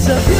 It's a beautiful